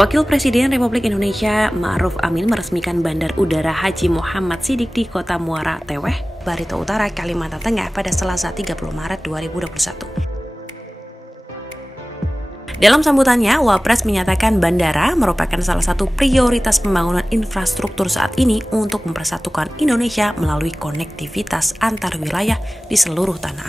Wakil Presiden Republik Indonesia Ma'ruf Amin meresmikan Bandar Udara Haji Muhammad Sidik di Kota Muara Teweh, Barito Utara, Kalimantan Tengah pada Selasa 30 Maret 2021. Dalam sambutannya, Wapres menyatakan bandara merupakan salah satu prioritas pembangunan infrastruktur saat ini untuk mempersatukan Indonesia melalui konektivitas antar wilayah di seluruh tanah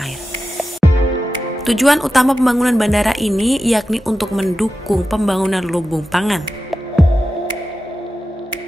air. Tujuan utama pembangunan bandara ini yakni untuk mendukung pembangunan lumbung pangan.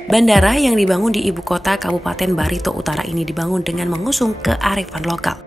Bandara yang dibangun di ibu kota Kabupaten Barito Utara ini dibangun dengan mengusung kearifan lokal.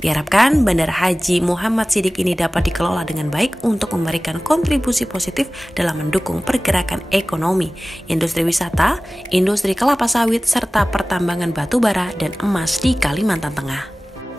Diharapkan Bandara Haji Muhammad Sidik ini dapat dikelola dengan baik untuk memberikan kontribusi positif dalam mendukung pergerakan ekonomi, industri wisata, industri kelapa sawit, serta pertambangan batu bara dan emas di Kalimantan Tengah.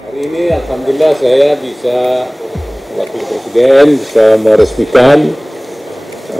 Hari ini Alhamdulillah saya bisa Wakil Presiden bisa meresmikan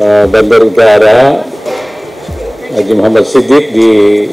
uh, Bandar Udara Haji Muhammad Siddiq di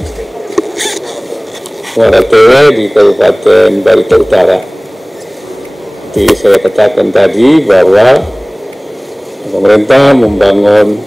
Muara Tewe di Kabupaten Barito Utara. Jadi saya katakan tadi bahwa pemerintah membangun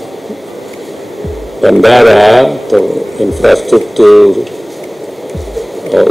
bandara atau infrastruktur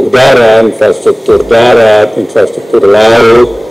udara, infrastruktur darat, infrastruktur laut,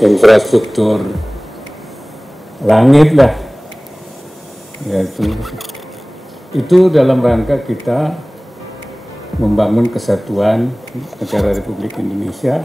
infrastruktur langit lah. Ya, itu, itu dalam rangka kita membangun kesatuan negara Republik Indonesia,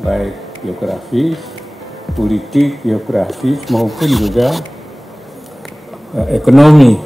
baik geografis, politik, geografis maupun juga uh, ekonomi.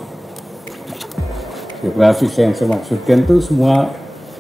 Geografis yang saya maksudkan itu semua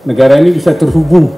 negara ini bisa terhubung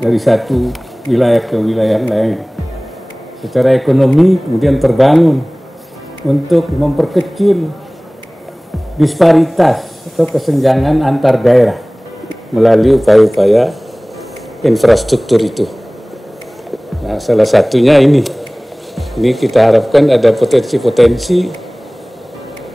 dari satu wilayah ke wilayah lain. Secara ekonomi kemudian terbangun untuk memperkecil disparitas atau kesenjangan antar daerah melalui upaya-upaya infrastruktur itu. Nah, salah satunya ini. Ini kita harapkan ada potensi-potensi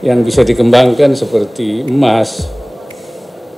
yang bisa dikembangkan seperti emas,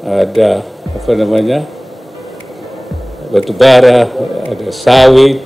ada apa namanya batu bara, ada sawit,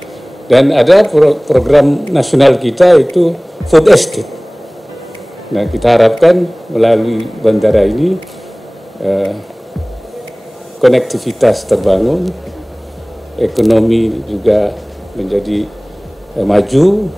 dan ada pro program nasional kita itu food estate. Nah kita harapkan melalui bandara ini eh, konektivitas terbangun, ekonomi juga menjadi eh, maju,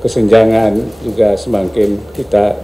kesenjangan juga semakin kita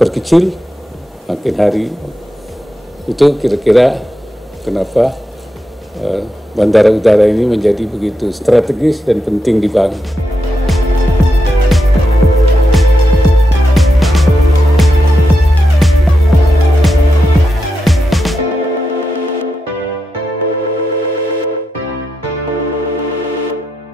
perkecil, makin hari itu kira-kira kenapa uh, bandara udara ini menjadi begitu strategis dan penting dibangun.